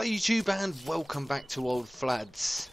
Hello YouTube and welcome back to Old Flads.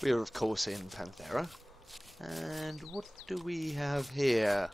We are of course in Panthera. And what do we have here?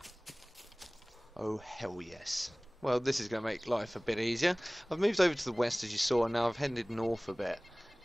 Oh hell yes. Well this is going to make life a bit easier. I've moved over to the west as you saw and now I've headed north a bit.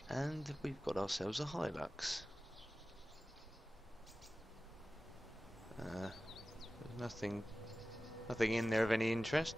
And we've got ourselves a Hilux. Uh, nothing, nothing in there of any interest.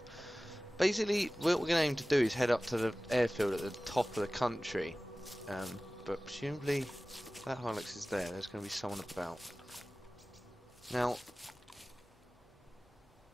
Basically, what we're going to aim to do is head up to the airfield at the top of the country. Um, but presumably, that Hilux is there. There's going to be someone about. Now,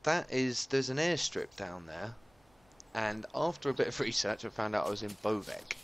that is, there's an airstrip down there. And after a bit of research, I found out I was in Bovec.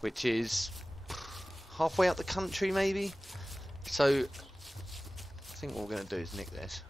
Which is halfway up the country, maybe? So, I think what we're going to do is nick this.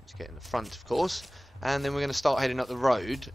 Let's get in the front, of course and then we're going to start heading up the road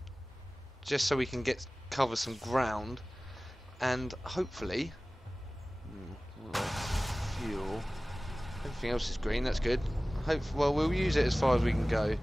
just so we can get cover some ground. And hopefully hmm, fuel? Everything else is green that's good. Hope, well we'll use it as far as we can go.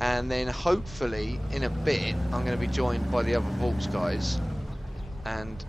And then hopefully in a bit I'm going to be joined by the other Volks guys. And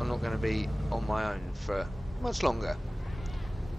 I'm not going to be on my own for much longer.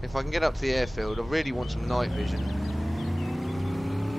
If I can get up to the airfield I really want some night vision.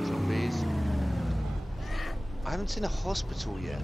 Zombies I haven't seen a hospital yet,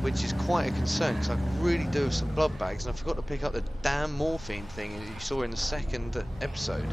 which is quite a concern because I really do have some blood bags, and I forgot to pick up the damn morphine thing you saw in the second episode.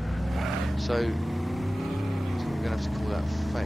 So we're gonna have to call that fate.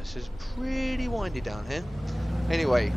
This is pretty windy down here. Anyway,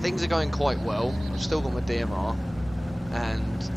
things are going quite well. I've still got my DMR, and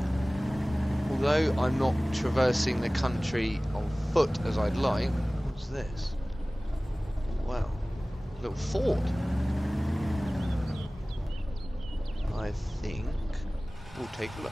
although I'm not traversing the country on foot as I'd like, what's this? Little fort. I think we'll take a look.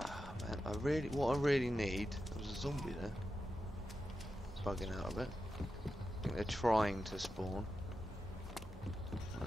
Ah, man, I really, what I really need, there was a zombie there. Bugging out of it. I think they're trying to spawn.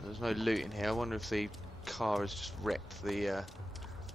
There's no loot in here. I wonder if the car has just wrecked the uh,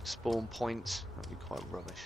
spawn points. That'd be quite rubbish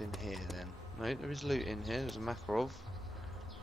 in here then? No, there is loot in here. There's a Makarov,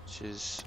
which is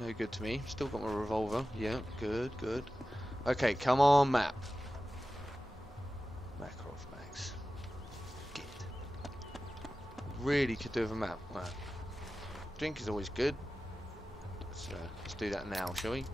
no good to me. Still got my revolver. Yeah, good, good. Okay, come on, map. Makarov mags. Get. Really could do with a map. Drink is always good. Let's, uh, let's do that now, shall we?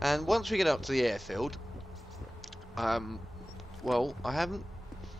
And once we get up to the airfield, um, well, I haven't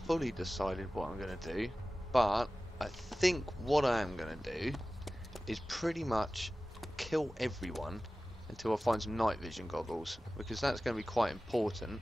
fully decided what I'm going to do, but I think what I am going to do is pretty much kill everyone until I find some night vision goggles, because that's going to be quite important.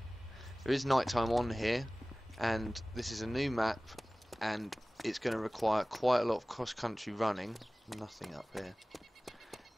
There is nighttime on here, and this is a new map, and it's going to require quite a lot of cross-country running. Nothing up here.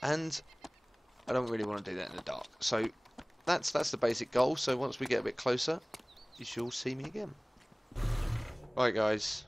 And I don't really want to do that in the dark. So that's that's the basic goal. So once we get a bit closer, you shall see me again. Right, guys.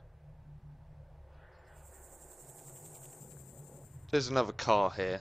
There's another car here.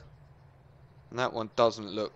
And that one doesn't look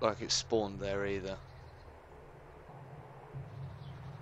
like it spawned there either.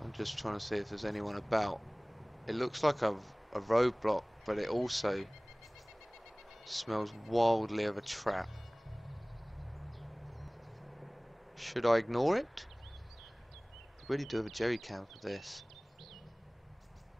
I'm just trying to see if there's anyone about. It looks like a, a roadblock, but it also smells wildly of a trap. Should I ignore it? I really do have a jerry can for this.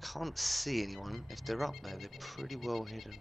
Can't see anyone. If they're up there, they're pretty well hidden.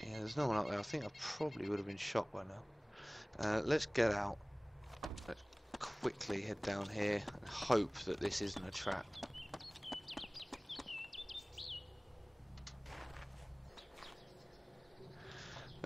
Yeah, there's no one up there. I think I probably would have been shot by now. Uh, let's get out. Let's quickly head down here and hope that this isn't a trap.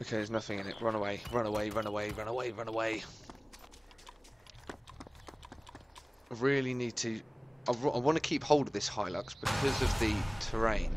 Okay, there's nothing in it. Run away, run away, run away, run away, run away. I really need to... I, I want to keep hold of this Hilux because of the terrain.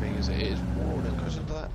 Being as it is, don't crash that.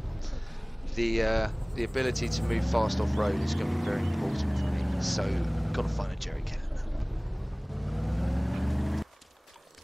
The, uh, the ability to move fast off-road is going to be very important for me. So, got to find a jerry can.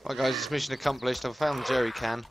Right guys, it's mission accomplished. I've found the jerry can.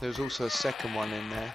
There was also a second one in there.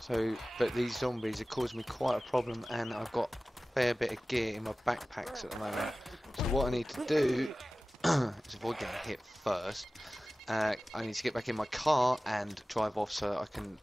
So, but these zombies have caused me quite a problem and I've got a fair bit of gear in my backpacks at the moment. So what I need to do is avoid getting hit first. Uh, I need to get back in my car and drive off so I can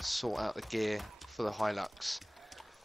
sort out the gear for the Hilux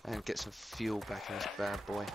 and get some fuel back in this bad boy.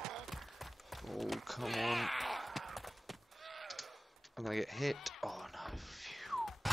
Oh, come on. I'm gonna get hit. Oh no.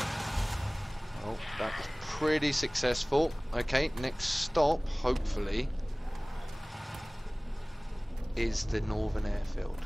Oh, that was pretty successful. Okay, next stop, hopefully, is the Northern Airfield.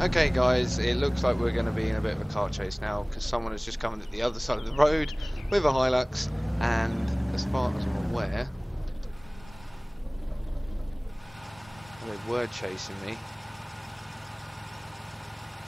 Okay guys, it looks like we're going to be in a bit of a car chase now because someone has just come at the other side of the road with a Hilux and as far as I'm aware they were chasing me.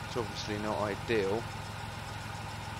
It's obviously not ideal.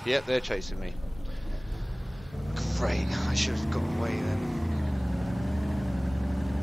Yep, they're chasing me. Great, I should have got away then.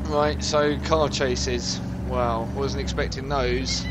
Right, so car chases. Well, wasn't expecting those.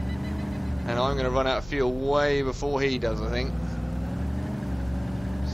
And I'm going to run out of fuel way before he does, I think.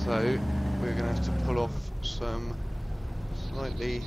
So, we're going to have to pull off some slightly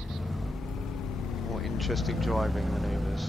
more interesting driving manoeuvres.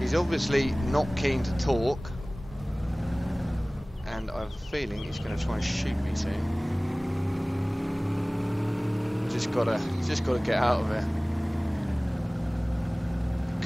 He's obviously not keen to talk. And I have a feeling he's going to try and shoot me soon. Just gotta, just gotta get out of here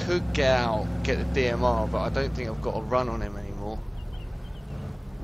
could get out, get the DMR, but I don't think I've got a run on him anymore.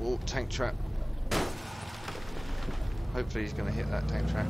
Oh, tank trap. Hopefully he's going to hit that tank trap.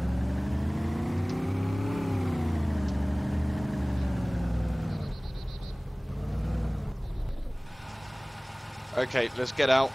Okay, let's get out.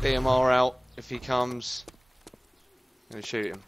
DMR out. If he comes, I'm going to shoot him.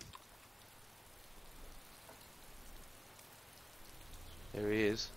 There he is.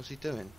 What's he doing?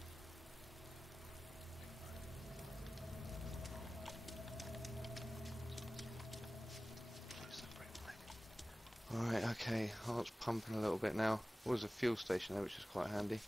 Alright, okay, heart's pumping a little bit now. There was a fuel station there which is quite handy.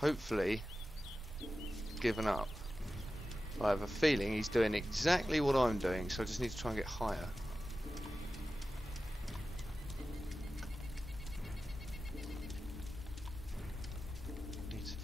Hopefully, given up. I have a feeling he's doing exactly what I'm doing, so I just need to try and get higher.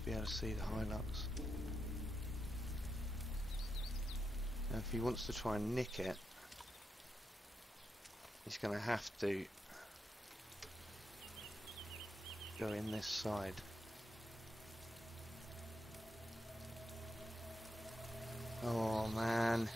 Be able to see the Hilux. Now if he wants to try and nick it, he's going to have to go in this side. Oh man.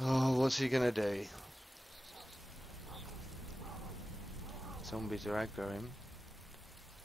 Oh, what's he gonna do? Zombies are aggro him.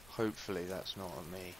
Hopefully that's not on me.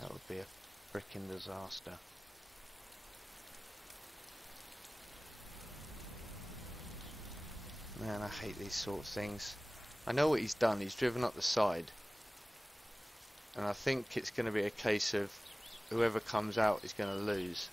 That would be a freaking disaster. Man, I hate these sort of things. I know what he's done. He's driven up the side. And I think it's going to be a case of whoever comes out is going to lose.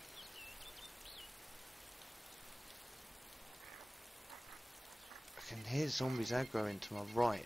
Can hear zombies aggroing to my right.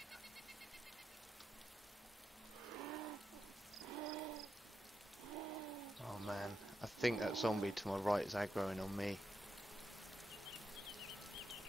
Oh man, I think that zombie to my right is aggroing on me.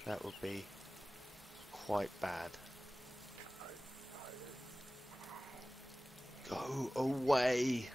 That would be quite bad. Go away!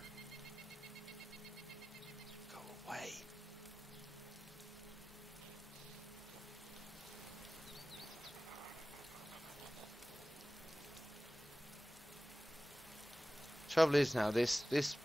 Trouble is now, this this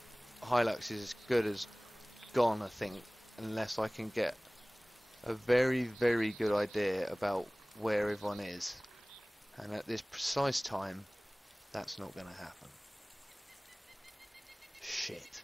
Hilux is as good as gone, I think, unless I can get a very, very good idea about where everyone is. And at this precise time, that's not going to happen. Shit.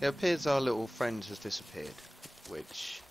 It appears our little friend has disappeared, which,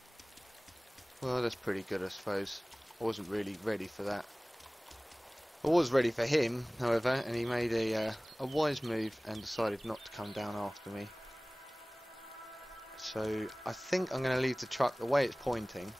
well, that's pretty good, I suppose. I wasn't really ready for that. I was ready for him, however, and he made a, uh, a wise move and decided not to come down after me. So I think I'm going to leave the truck the way it's pointing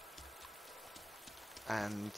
and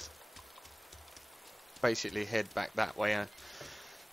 basically head back that way. Uh,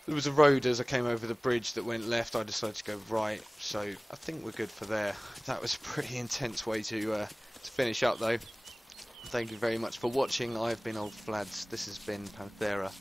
there was a road as I came over the bridge that went left. I decided to go right, so I think we're good for there. That was a pretty intense way to uh, to finish up though. Thank you very much for watching. I've been Old Flads. This has been Panthera.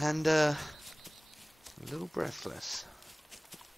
And, uh, a little breathless.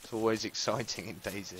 It's always exciting in DayZ.